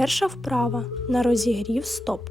Перша вправа на розігрів стоп.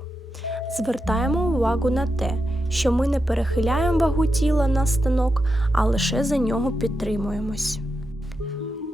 Звертаємо увагу на те, що ми не перехиляємо вагу тіла на станок, а лише за нього підтримуємось.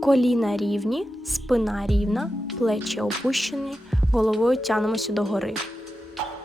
Коліна рівні, спина рівна, плечі опущені, головою тянемося догори.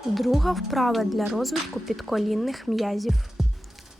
Друга вправа для розвитку підколінних м'язів.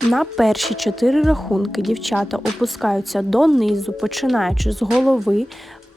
На перші чотири рахунки дівчата опускаються донизу, починаючи з голови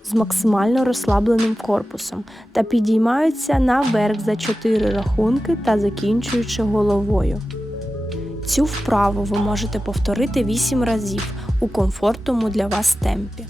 з максимально розслабленим корпусом та підіймаються наверх за чотири рахунки та закінчуючи головою. Цю вправу ви можете повторити 8 разів у комфортному для вас темпі.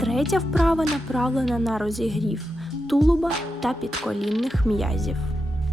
Третя вправа направлена на розігрів тулуба та підколінних м'язів.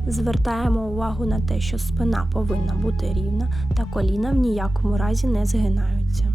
Звертаємо увагу на те, що спина повинна бути рівна та коліна в ніякому разі не згинаються.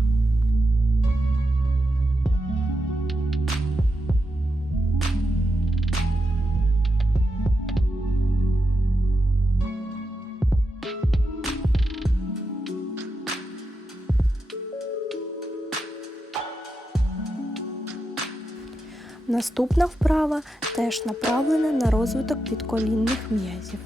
Наступна вправа теж направлена на розвиток підколінних м'язів.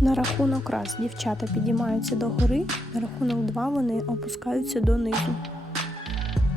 На рахунок раз дівчата підіймаються догори, на рахунок два вони опускаються донизу.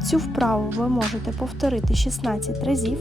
Цю вправу ви можете повторити 16 разів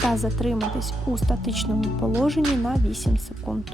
та затриматись у статичному положенні на 8 секунд.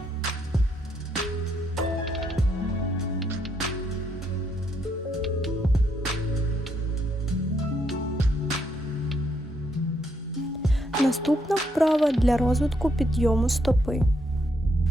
Наступна вправа для розвитку підйому стопи.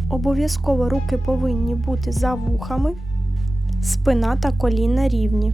Обов'язково руки повинні бути за вухами, спина та коліна рівні.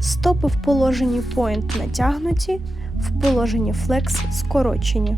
Стопи в положенні point натягнуті, в положенні flex скорочені.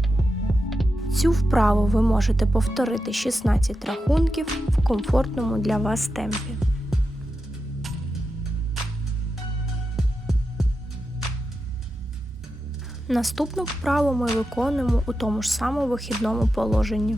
Цю вправу ви можете повторити 16 рахунків в комфортному для вас темпі. Наступну вправу ми виконуємо у тому ж самому вихідному положенні.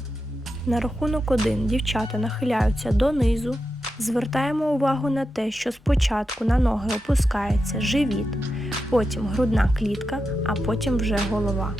На рахунок 1 дівчата нахиляються донизу. Звертаємо увагу на те, що спочатку на ноги опускається живіт, потім грудна клітка, а потім вже голова.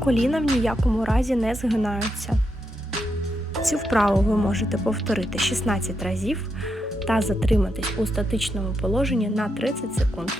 Коліна в ніякому разі не згинаються. Цю вправу ви можете повторити 16 разів та затриматись у статичному положенні на 30 секунд.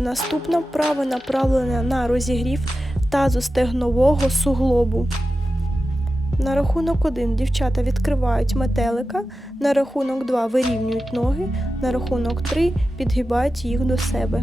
Наступна вправа направлена на розігрів тазостегнового суглобу. На рахунок 1 дівчата відкривають метелика, на рахунок 2 вирівнюють ноги, на рахунок 3 підгибають їх до себе.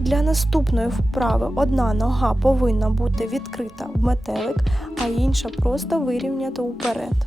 Для наступної вправи одна нога повинна бути відкрита в метелик, а інша просто вирівнята уперед.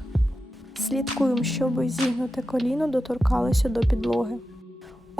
Слідкуємо, щоб зігнуте коліно доторкалося до підлоги.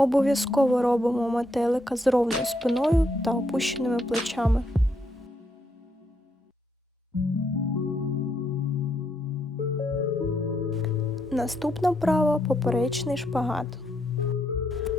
Обов'язково робимо метелика з ровною спиною та опущеними плечами. Наступна вправа поперечний шпагат.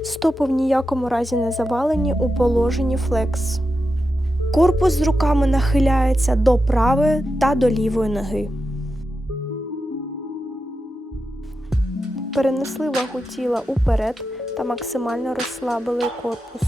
Стопи в ніякому разі не завалені у положенні флекс. Корпус з руками нахиляється до правої та до лівої ноги. Перенесли вагу тіла уперед та максимально розслабили корпус.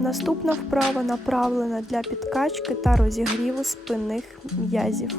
Наступна вправа направлена для підкачки та розігріву спинних м'язів.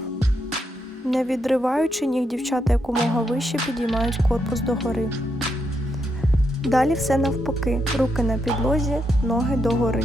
Не відриваючи ніг, дівчата якомога вище підіймають корпус догори. Далі все навпаки, руки на підлозі, ноги догори.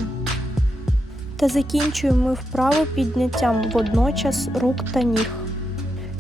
Та закінчуємо вправу підняттям водночас рук та ніг.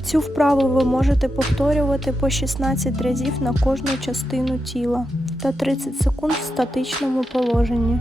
Цю вправу ви можете повторювати по 16 разів на кожну частину тіла та 30 секунд в статичному положенні.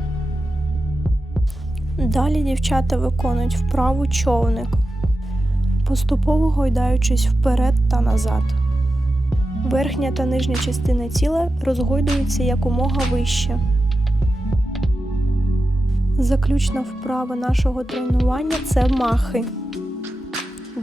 Далі дівчата виконують вправу човник, поступово гойдаючись вперед та назад. Верхня та нижня частина тіла розгойдуються якомога вище. Заключна вправа нашого тренування це махи.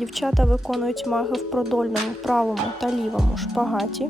Дівчата виконують маги в продольному правому та лівому шпагаті,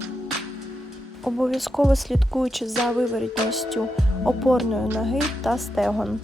обов'язково слідкуючи за виворітністю опорної ноги та стегон.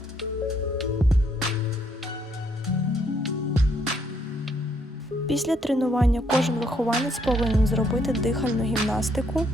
Після тренування кожен вихованець повинен зробити дихальну гімнастику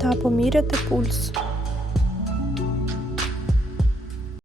та поміряти пульс.